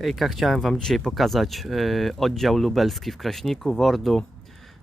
Hejka, chciałem Wam dzisiaj pokazać y, oddział lubelski w Kraśniku, Wordu,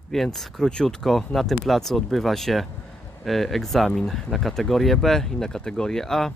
więc króciutko na tym placu odbywa się y, egzamin na kategorię B i na kategorię A.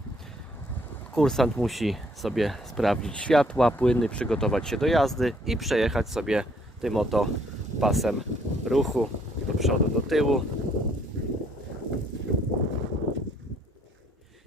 Kursant musi sobie sprawdzić światła, płyny, przygotować się do jazdy i przejechać sobie tym oto pasem ruchu do przodu, do tyłu.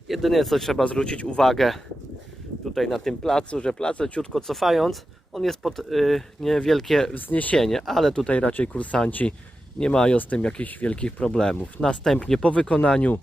Jedyne co trzeba zwrócić uwagę tutaj na tym placu, że plac leciutko cofając, on jest pod y, niewielkie wzniesienie, ale tutaj raczej kursanci nie mają z tym jakichś wielkich problemów. Następnie po wykonaniu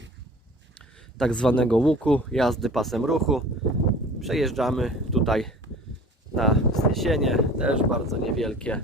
tak zwanego łuku, jazdy pasem ruchu, przejeżdżamy tutaj na wzniesienie, też bardzo niewielkie,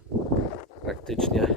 praktycznie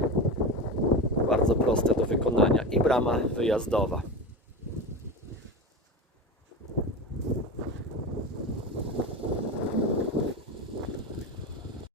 bardzo proste do wykonania i brama wyjazdowa.